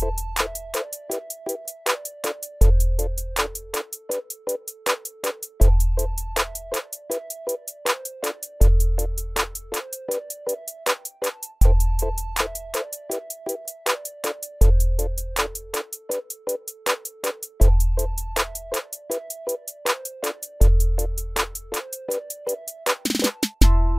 you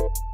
you